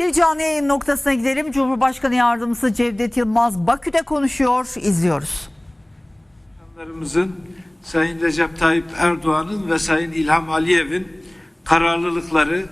Bir canlı yayın noktasına gidelim. Cumhurbaşkanı Yardımcısı Cevdet Yılmaz Bakü'de konuşuyor. İzliyoruz. Başkanlarımızın Sayın Recep Tayyip Erdoğan'ın ve Sayın İlham Aliyev'in kararlılıkları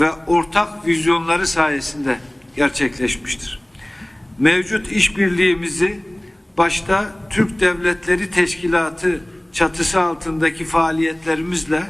ve ortak vizyonları sayesinde gerçekleşmiştir. Mevcut işbirliğimizi başta Türk Devletleri Teşkilatı çatısı altındaki faaliyetlerimizle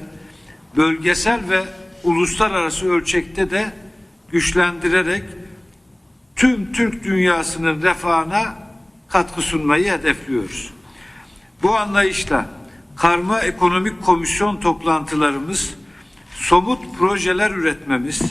bölgesel ve uluslararası ölçekte de güçlendirerek tüm Türk dünyasının refahına katkı sunmayı hedefliyoruz. Bu anlayışla karma ekonomik komisyon toplantılarımız, somut projeler üretmemiz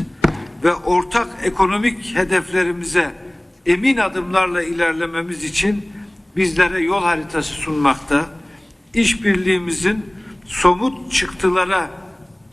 ve ortak ekonomik hedeflerimize emin adımlarla ilerlememiz için bizlere yol haritası sunmakta, işbirliğimizin somut çıktılara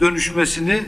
dönüşmesini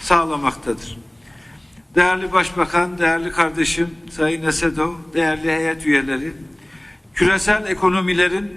sağlamaktadır. Değerli Başbakan, değerli kardeşim Sayın Esedov, değerli heyet üyeleri, küresel ekonomilerin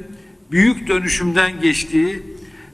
büyük dönüşümden geçtiği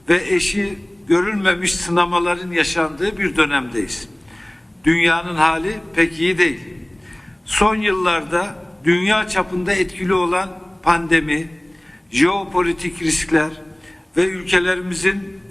ve eşi görülmemiş sınamaların yaşandığı bir dönemdeyiz. Dünyanın hali pek iyi değil. Son yıllarda dünya çapında etkili olan pandemi, jeopolitik riskler ve ülkelerimizin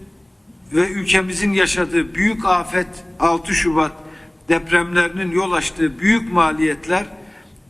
ve ülkemizin yaşadığı büyük afet 6 Şubat depremlerinin yol açtığı büyük maliyetler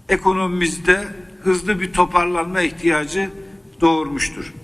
ekonomimizde hızlı bir toparlanma ihtiyacı doğurmuştur.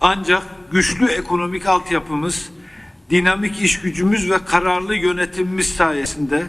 Ancak güçlü ekonomik altyapımız, dinamik iş gücümüz ve kararlı yönetimimiz sayesinde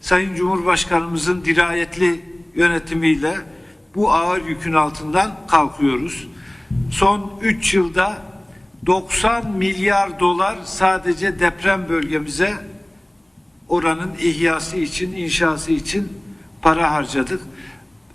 Sayın Cumhurbaşkanımızın dirayetli yönetimiyle bu ağır yükün altından kalkıyoruz. Son 3 yılda 90 milyar dolar sadece deprem bölgemize oranın ihyası için, inşası için para harcadık.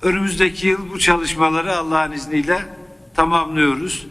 Önümüzdeki yıl bu çalışmaları Allah'ın izniyle tamamlıyoruz.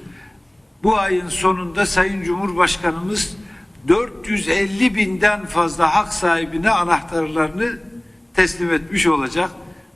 Bu ayın sonunda Sayın Cumhurbaşkanımız 450 binden fazla hak sahibine anahtarlarını teslim etmiş olacak.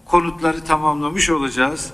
Konutları tamamlamış olacağız.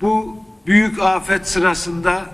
Bu büyük afet sırasında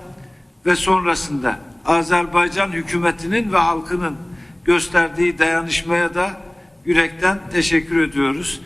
ve sonrasında Azerbaycan hükümetinin ve halkının gösterdiği dayanışmaya da yürekten teşekkür ediyoruz.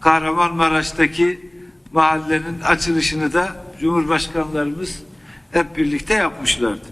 Kahramanmaraş'taki mahallenin açılışını da Cumhurbaşkanlarımız hep birlikte yapmışlardı.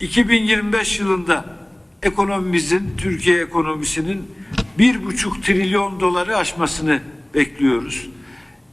2025 yılında ekonomimizin, Türkiye ekonomisinin bir buçuk trilyon doları aşmasını bekliyoruz.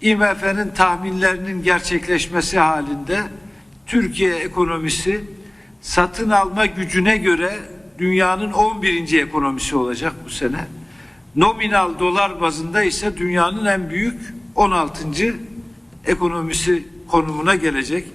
IMF'nin tahminlerinin gerçekleşmesi halinde Türkiye ekonomisi satın alma gücüne göre dünyanın 11. ekonomisi olacak bu sene. Nominal dolar bazında ise dünyanın en büyük 16. ekonomisi konumuna gelecek.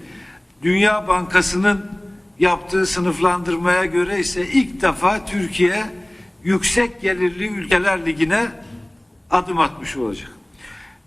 Dünya Bankası'nın yaptığı sınıflandırmaya göre ise ilk defa Türkiye yüksek gelirli ülkeler ligine adım atmış olacak.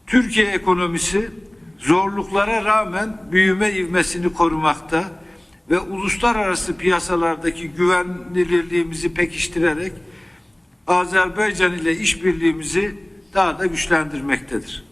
Türkiye ekonomisi zorluklara rağmen büyüme ivmesini korumakta ve uluslararası piyasalardaki güvenilirliğimizi pekiştirerek Azerbaycan ile işbirliğimizi daha da güçlendirmektedir.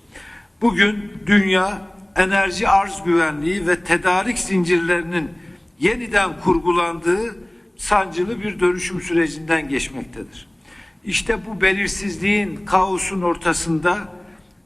Bugün dünya enerji arz güvenliği ve tedarik zincirlerinin yeniden kurgulandığı sancılı bir dönüşüm sürecinden geçmektedir. İşte bu belirsizliğin, kaosun ortasında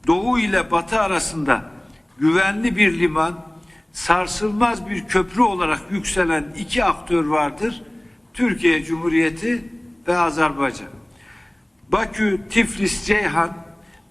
Doğu ile Batı arasında güvenli bir liman, sarsılmaz bir köprü olarak yükselen iki aktör vardır. Türkiye Cumhuriyeti ve Azerbaycan. Bakü, Tiflis, Ceyhan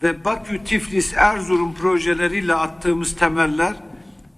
ve Bakü, Tiflis, Erzurum projeleriyle attığımız temeller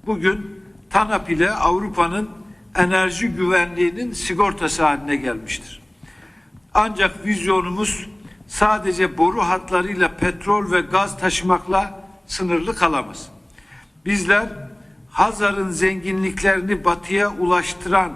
bugün TANAP ile Avrupa'nın enerji güvenliğinin sigortası haline gelmiştir. Ancak vizyonumuz sadece boru hatlarıyla petrol ve gaz taşımakla sınırlı kalamaz. Bizler Hazar'ın zenginliklerini batıya ulaştıran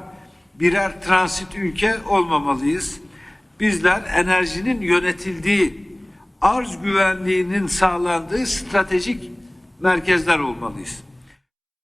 birer transit ülke olmamalıyız. Bizler enerjinin yönetildiği, arz güvenliğinin sağlandığı stratejik merkezler olmalıyız.